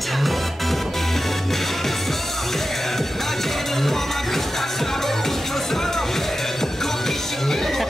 Ha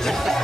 ha ha.